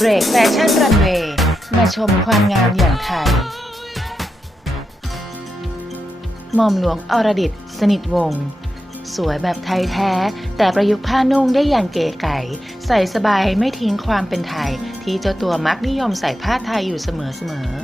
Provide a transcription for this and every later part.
เบรกแฟชั่นรันเวย์มาชมความงามอย่างไทยหม่อมหลวงอรดิตสนิทวงศ์สวยแบบไทยแท้ แต่ประยุกต์ผ้านุ่งได้อย่างเก๋ไก๋ ใส่สบายไม่ทิ้งความเป็นไทย ที่เจ้าตัวมักนิยมใส่ผ้าไทยอยู่เสมอๆ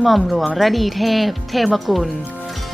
หม่อมหลวงระดีเทพ เทวกุล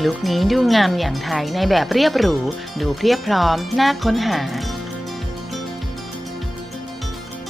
ลุคนี้ดูงามอย่างไทยในแบบเรียบหรู ดูเพียบพร้อม น่าค้นหา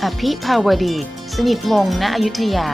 อภิภาวดี สนิทวงศ์ณอยุธยา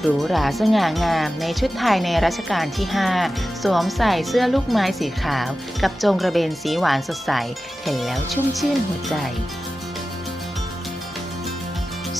หรูหราสง่างามในชุดไทยในรัชกาลที่ 5 สวมใส่เสื้อลูกไม้สีขาว กับจงกระเบนสีหวานสดใส เห็นแล้วชุ่มชื่นหัวใจ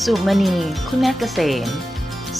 สุมณี คุณนักเกษม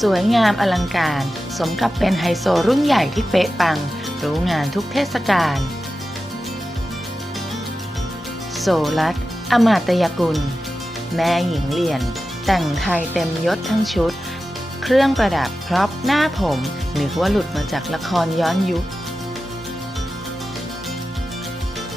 สวยงามอลังการ สมกับเป็นไฮโซรุ่นใหญ่ที่เป๊ะปัง รู้งานทุกเทศกาล โสรัตอมาตยกุล แม่หญิงเหรียญแต่งไทยเต็มยศทั้งชุด เครื่องประดับพร็อพหน้าผมนึกว่าหลุดมาจากละครย้อนยุค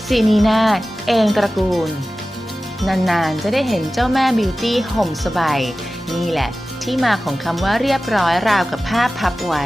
สินีนาฏเองตระกูล นานๆ จะได้เห็นเจ้าแม่บิวตี้ห่มสบาย นี่แหละที่มาของคำว่าเรียบร้อยราวกับผ้าพับไว้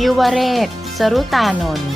ยุวเรศ สรุตานนท์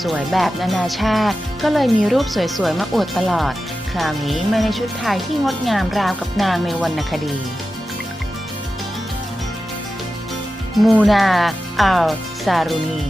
สวยแบบนานาชาติ ก็เลยมีรูปสวยๆ มาอวดตลอด คราวนี้มาในชุดไทยที่งดงามราวกับนางในวรรณคดี มูนาอัลซารุนี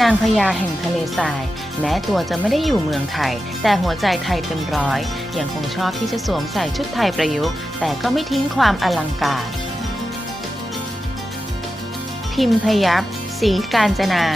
นางพญาแห่งทะเลทราย แม้ตัวจะไม่ได้อยู่เมืองไทย แต่หัวใจไทยเต็มร้อยอยังคงชอบที่จะสวมใส่ชุดไทยประยุกต์ แต่ก็ไม่ทิ้งความอลังการ พิมพยับ สีการจนา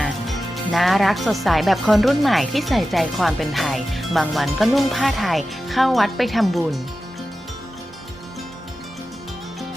น่ารักสดใสแบบคนรุ่นใหม่ที่ใส่ใจความเป็นไทย บางวันก็นุ่งผ้าไทยเข้าวัดไปทำบุญ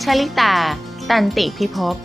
ชลิตา ตันติพิภพ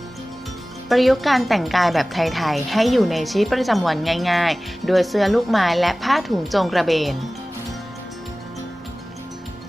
ประยุกต์การแต่งกายแบบไทย ๆ ให้อยู่ในชีวิตประจำวันง่ายๆโดยเสื้อลูกไม้และผ้าถุงจงกระเบน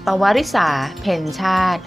ปวริษา เพนชาติ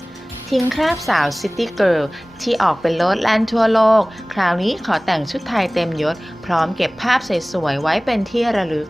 ทิ้งคราบสาวซิตี้เกิร์ลที่ออกเป็นโลดแล่นทั่วโลก คราวนี้ขอแต่งชุดไทยเต็มยศ พร้อมเก็บภาพสวยๆไว้เป็นที่ระลึก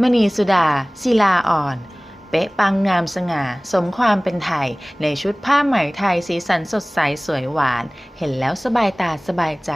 มณีสุดา ศิลาอ่อนเป๊ะปังงามสง่า สมความเป็นไทย ในชุดผ้าไหมไทยสีสันสดใสสวยหวาน เห็นแล้วสบายตาสบายใจ